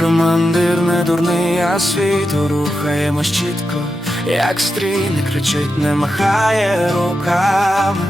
командир не дурний, а світу рухаємо чітко, як стрій не кричить, не махає руками.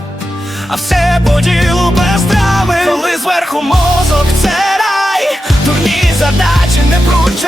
А все по ділу без трави, Коли зверху мозок це рай. Дурні задачі не пруть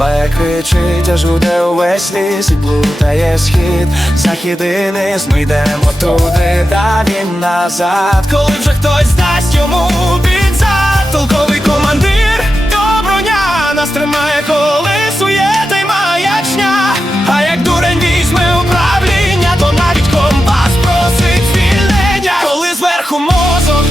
Буває кричить, аж гуде увесь ліс І плутає схід, захід і низ Ми йдемо туди, далі назад. Коли вже хтось дасть йому під зад Толковий командир, то броня Нас тримає, коли суєта маячня А як дурень візьме управління То навіть компас просить звільнення. Коли зверху мозок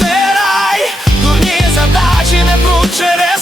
це рай. Дурні задачі не пруть через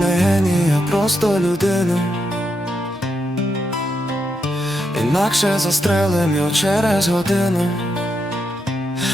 не генія, а просто людину Інакше застрелим його через годину.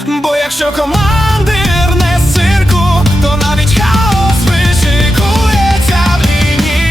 Бо якщо командир не з цирку, то навіть хаос вишикується в лінійку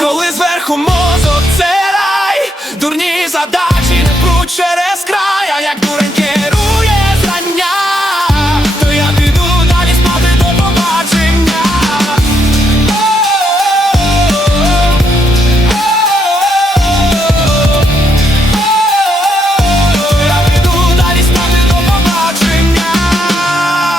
Коли зверху мозок це рай, дурні задачі не пруть через край, а як дурень керує